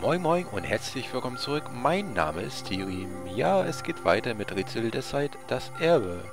Moin Moin und herzlich willkommen zurück. Mein Name ist Tirim. Ja, es geht weiter mit Rätsel der Zeit, das Erbe.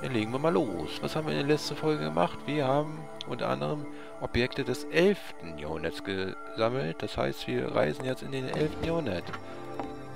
Dann legen wir mal los. Was haben wir in der letzten Folge gemacht? Wir haben unter anderem Objekte des 11. Jahrhunderts gesammelt. Das heißt, wir reisen jetzt in den 11. Jahrhundert.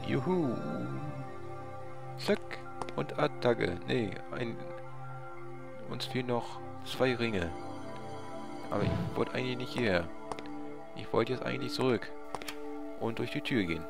Juhu. Zack. Und Attacke. Nee, ein... Uns fehlen noch zwei Ringe. Aber ich wollte eigentlich nicht hierher. Ich wollte jetzt eigentlich zurück. Und durch die Tür gehen.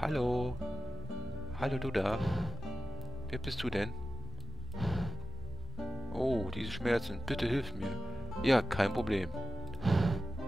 Hallo. Hallo du da. Wer bist du denn? Oh, diese Schmerzen. Bitte hilf mir. Ja, kein Problem.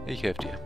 Ich helfe dir.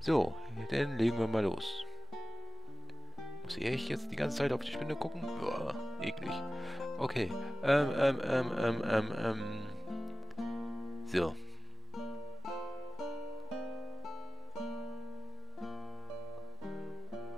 So, dann legen wir mal los. Muss ich jetzt die ganze Zeit auf die Spinne gucken? Boah, eklig. Okay. Ähm, ähm, ähm, ähm, ähm, ähm. So.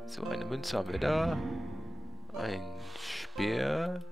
So, eine Münze haben wir da. Ein Speer.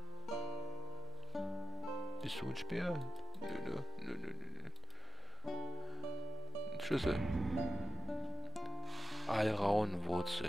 Bist du ein Speer? Nö, nö, nö, nö, nö. Ein Schlüssel. Alraunwurzel.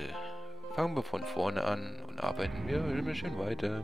Fangen wir von vorne an und arbeiten wir immer schön weiter.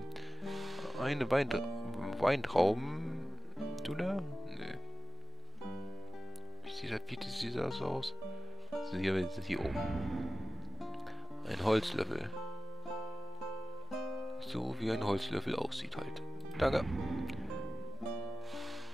Eine Wein Weintrauben. Du da? Nö. Wie sieht das, wie sieht das aus? Hier, hier oben. Ein Holzlöffel. So wie ein Holzlöffel aussieht halt. Danke.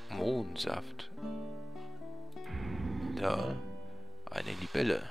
Mohnsaft. Da. Eine Libelle.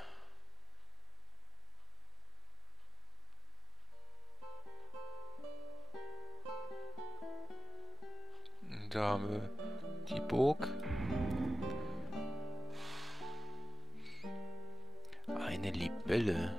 Da haben wir die Burg. Eine Libelle.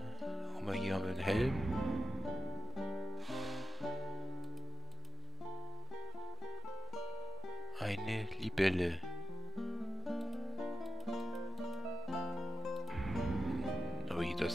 Guck mal, hier haben wir einen Helm. Eine Libelle.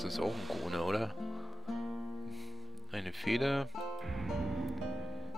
Ist auch ein Krone, oder? Eine Feder.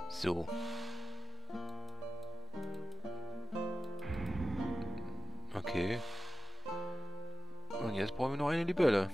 So. Okay. Und jetzt brauchen wir noch eine Libelle.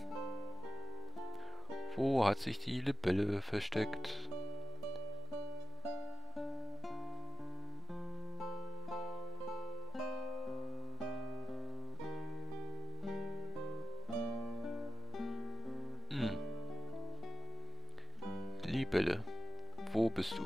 Wo hat sich die Libelle versteckt? Libelle, wo bist du?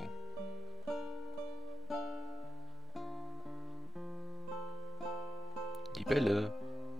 Libelle,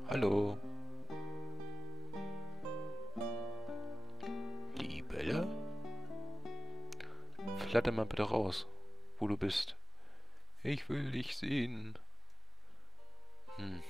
hallo? Libelle? Flatter mal bitte raus, wo du bist. Ich will dich sehen. Hm.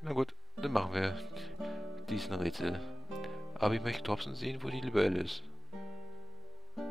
Na gut, dann machen wir diesen Rätsel. Aber ich möchte trotzdem sehen, wo die Libelle ist. Hm.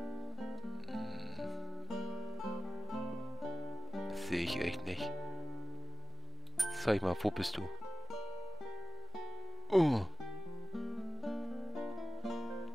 Sehe ich echt nicht. Sag mal, wo bist du? Oh.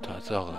Tatsache.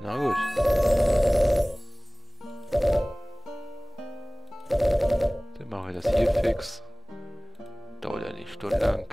Na gut. Dann machen wir das hier fix. Dauert ja nicht stundenlang.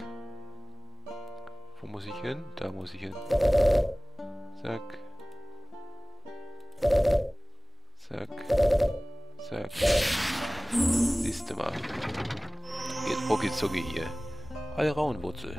Wo muss ich hin? Da muss ich hin. Zack. Zack. Zack. Siehst du mal. Geht rucki zucki hier. Alraunwurzel.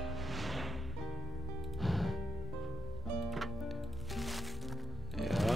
Ja.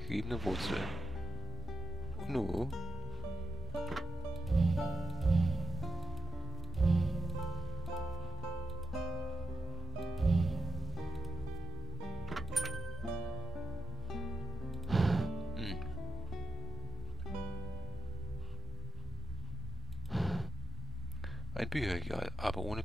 Gegebene Wurzel. Nu. Hm.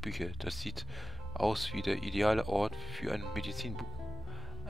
Bücher. Das sieht aus wie der ideale Ort für ein Medizinbuch.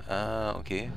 Ah, okay.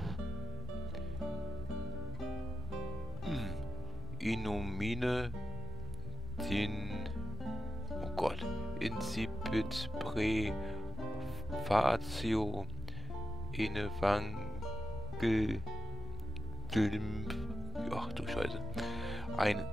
Inomine den oh Gott Incipit Pre Fatio Enevangel Ach du Scheiße. Ein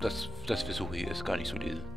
das, das versuche ich jetzt gar nicht zu lesen.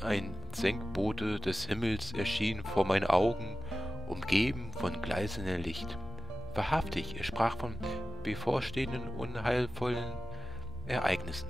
Ein Senkbote des Himmels erschien vor meinen Augen, umgeben von gleißendem Licht. Wahrhaftig, er sprach von bevorstehenden unheilvollen Ereignissen.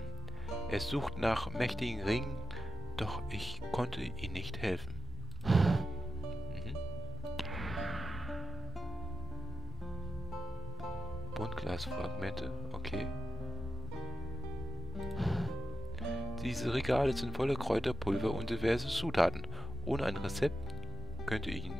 Er sucht nach mächtigen Ringen, doch ich konnte ihm nicht helfen. Mhm. Buntglasfragmente, okay. Diese Regale sind voller Kräuterpulver und diverse Zutaten. Ohne ein Rezept könnte ich ihn,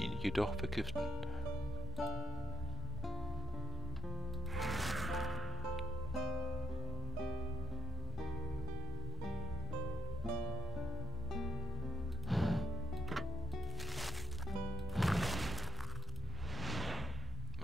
ihn jedoch vergiften.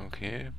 Okay.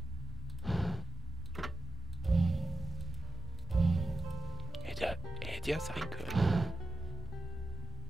Hätte, ja sein können.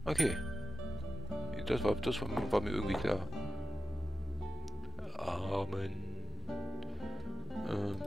Okay. Das war, das war, mir irgendwie klar. Amen. Ähm.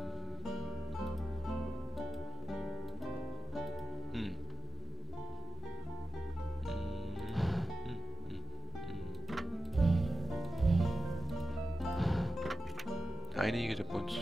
einige der Bons.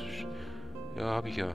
Ja, habe ich ja.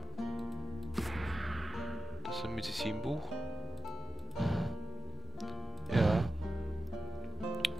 Das ist ein Medizinbuch.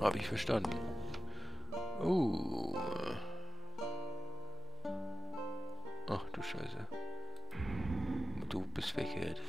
Habe ich verstanden. Oh. Ach du Scheiße. Du bist verkehrt.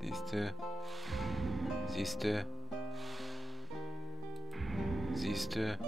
Siehste. Siehste. Siehste.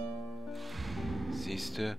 Siehste.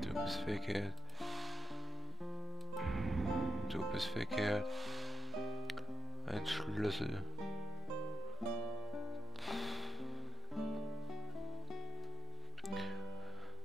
Du bist verkehrt. Du bist verkehrt. Ein Schlüssel.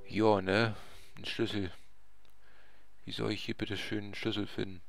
Ja, ne? Ein Schlüssel. Wie soll ich hier bitte schön einen Schlüssel finden?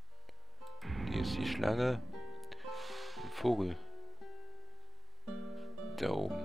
Hier ist die Schlange. Ein Vogel da oben.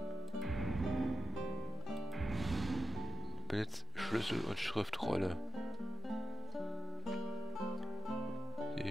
Blitz, Schlüssel und Schriftrolle.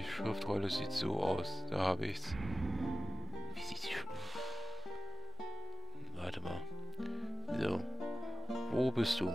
Schriftrolle sieht so aus. Da habe ich's. Wie sieht sie schon? Warte mal. So. Wo bist du?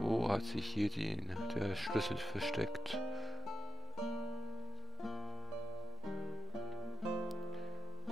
Wo hat sich hier die, der Schlüssel versteckt?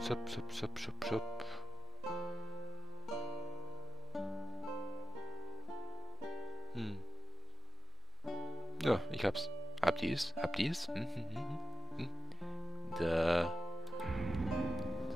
Zap, zap, zap, zap, zap. Ja, ich hab's. Habt ihr es? Habt ihr es? Hm, hm, hm, hm. Da.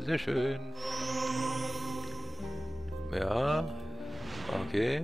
Sehr schön. Ja. Okay.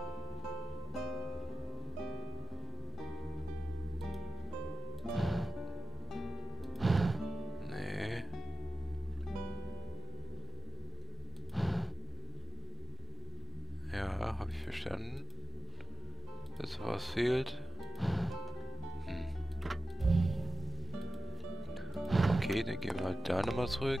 Okay, dann gehen wir halt da nochmal zurück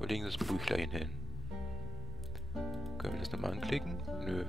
und legen das Büchlein hin. Können wir das nochmal anklicken? Nö.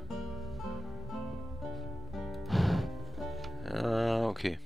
Ah, okay.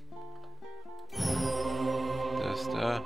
Das da.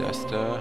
Das da.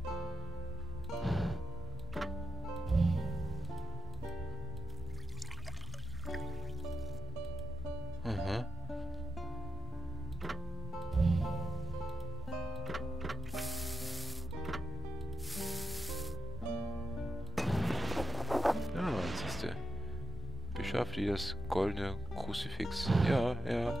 Wie das goldene Kruzifix. Ja, ja.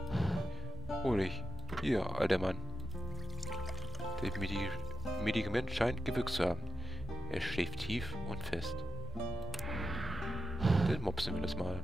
Hol ich. Hier, alter Mann. Medi Medikament scheint gewirkt zu haben. Er schläft tief und fest. Dann mopsen wir das mal.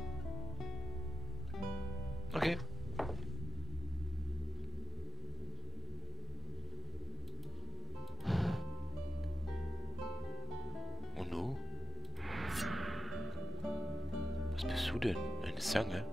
Denn? Eine Zange?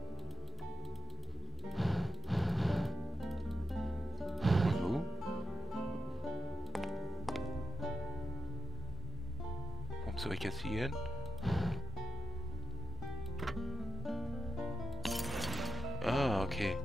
Nu? Warum soll ich jetzt hier hin? Ah, okay.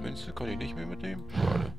Münze kann ich nicht mehr mitnehmen? Schade.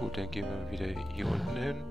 Gut, dann gehen wir wieder hier unten hin.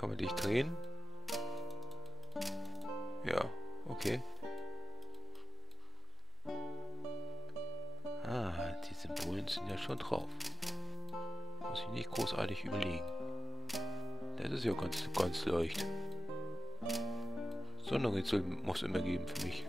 Kann man, dich drehen? Ja, okay. Ah, die Symbolen sind ja schon drauf. Muss ich nicht großartig überlegen. Das ist ja ganz, ganz leicht. Sonderrätsel muss immer geben für mich.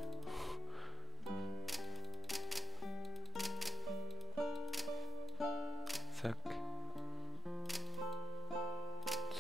Zack.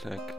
Zack.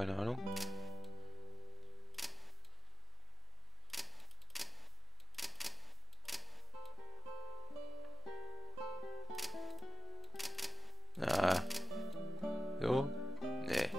Keine Ahnung. Ah. So? Nee.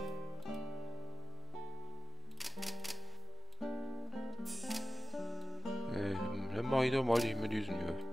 Nee, dann mach ich doch mal nicht mit diesen hier.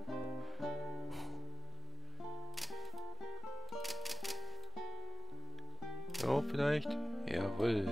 Jawohl.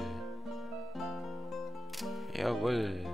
Jawohl.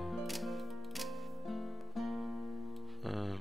Ähm.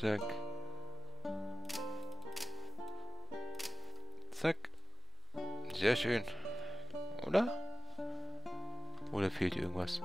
Zack. Zack. Sehr schön. Oder? Oder fehlt irgendwas?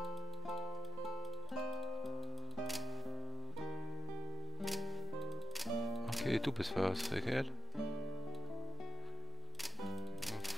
Okay, du bist was verkehrt.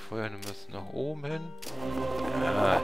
Feuern es nach oben hin. Ah,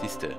siehste.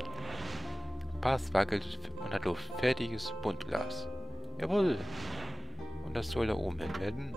Pass wackelt und hat Luft. Fertiges Buntglas. Jawohl. Und das soll da oben hin werden.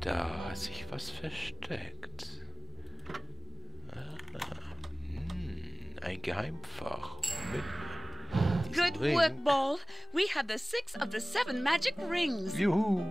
Da hat sich was versteckt. Ah, hm, ein Geheimfach. Mit diesem Good Ring. work, Ball. We have the six of the seven magic rings. Juhu.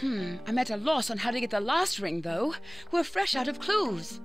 Hmm, I'm at a loss on how to get the last ring, though. We're fresh out of clues.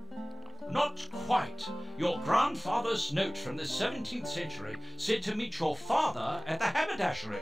Not quite. Your grandfather's note from the 17th century said to meet your father at the haberdashery.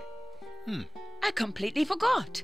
Hmm. I completely forgot.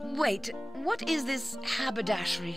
Wait, what is this haberdashery?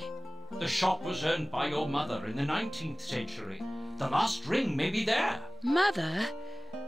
The shop was owned by your mother in the 19th century. The last ring may be there. Mother?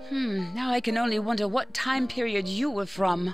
Hmm, now I can only wonder what time period you were from.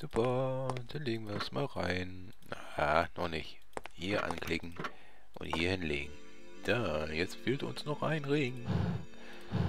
Super, dann legen wir es mal rein. Ah, noch nicht. Hier anklicken und hier hinlegen. Da, jetzt fehlt uns noch ein Ring.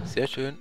Sehr schön.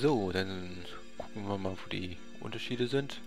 So, dann gucken wir mal, wo die Unterschiede sind.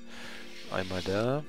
Einmal da.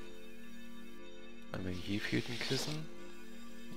Einmal hier fehlt ein Kissen.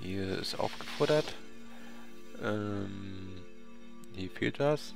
Hier ist aufgefordert. Ähm, hier fehlt was.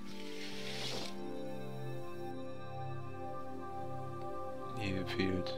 Hier fehlt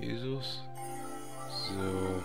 Jesus. So.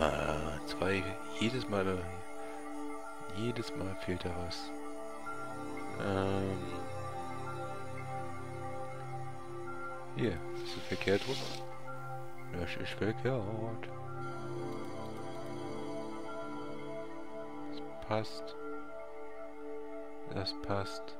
Ah, zwei. Jedes Mal. Jedes Mal fehlt da was. Ähm. Hier, ist es verkehrt rum? Das ist verkehrt. Das passt. Das passt.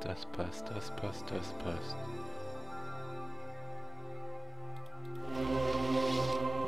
Das passt, das passt, das passt.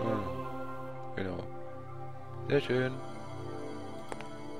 Ah, genau. Sehr schön.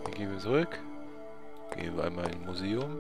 Dann gehen wir zurück. Gehen wir einmal im Museum.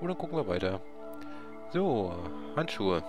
Und dann gucken wir weiter. So, Handschuhe.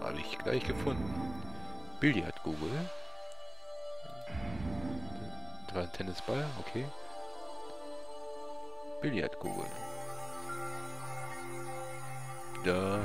Habe ich gleich gefunden. Billardkugel. Da war ein Tennisball, okay. Billardkugel. Da.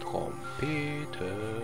Trompete.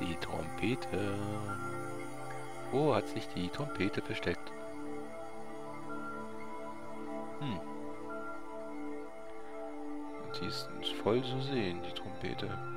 Die Trompete. Wo hat sich die Trompete versteckt? Hm. Die ist voll zu sehen, die Trompete.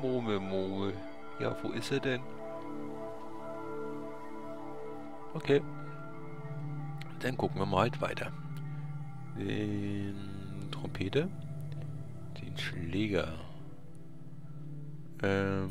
Murmel, Murmel, Murmel. Ja, wo ist er denn? Okay. Dann gucken wir mal halt weiter. Den Trompete. Den Schläger. Ähm.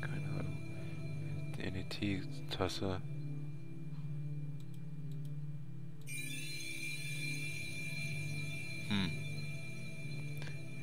Keine Ahnung. Die NET-Tasse.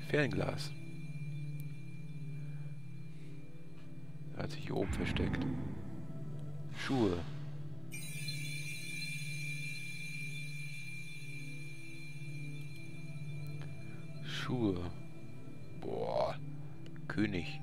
Fernglas. Er hat sich hier oben versteckt. Schuhe. Schuhe. Boah. König.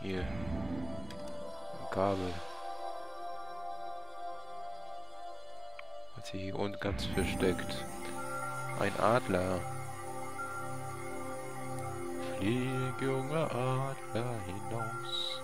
Hier. Ein Kabel. Hat sich hier unten ganz versteckt. Ein Adler. Flieg, junger Adler, hinaus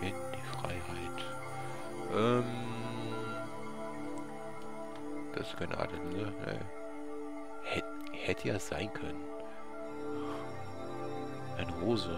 in die Freiheit. Ähm. Das ist kein Adler, ne? Hätt, hätte ja sein können. Eine Rose.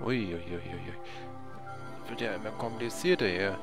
Uiuiuiui. Ui, ui, ui. Wird ja immer komplizierter hier.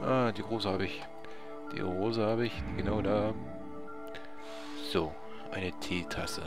Ah, die Rose habe ich. Die Rose habe ich. Genau da. So, eine Teetasse.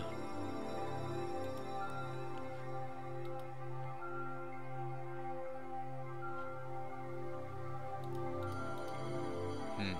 Hm.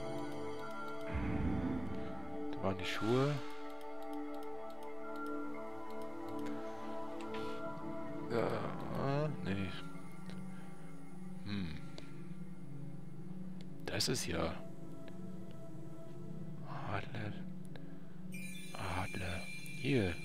Da waren die Schuhe. Ja, nee. Hm. Das ist ja... Hier.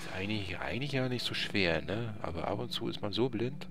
Ist eigentlich, eigentlich ja nicht so schwer, ne? Aber ab und zu ist man so blind.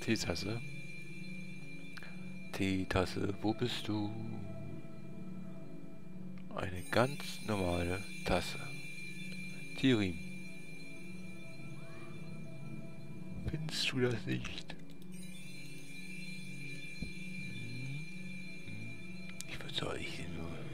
Teetasse. Teetasse, wo bist du? Eine ganz normale Tasse. Tirim. Findest du das nicht? Ich würde ich nur.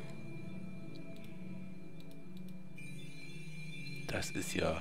Das ist ja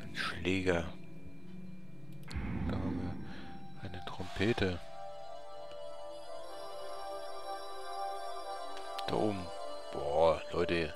ein Schläger. Da haben wir eine Trompete. Da oben. Boah, Leute.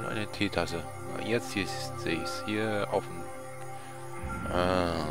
Und eine Teetasse. Ah, Jetzt hier sehe ich es. Hier offen. Ah.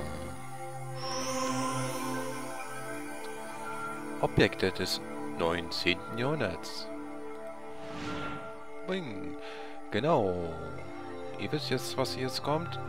Objekte des 19. Jahrhunderts. Bing. Genau. Ihr wisst jetzt, was jetzt kommt?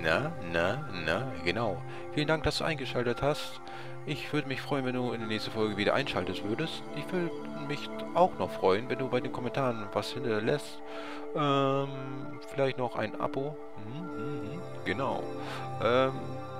Na, na, na, genau. Vielen Dank, dass du eingeschaltet hast. Ich würde mich freuen, wenn du in der nächsten Folge wieder einschaltest würdest. Ich würde mich auch noch freuen, wenn du bei den Kommentaren was hinterlässt. Ähm, vielleicht noch ein Abo. Mhm, mhm, genau. Ähm,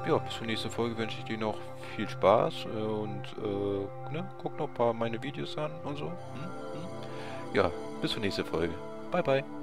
ja, bis zur nächsten Folge wünsche ich dir noch viel Spaß äh, und äh, ne, guck noch ein paar meine Videos an und so. Mhm, mhm. Ja, bis zur nächsten Folge. Bye, bye.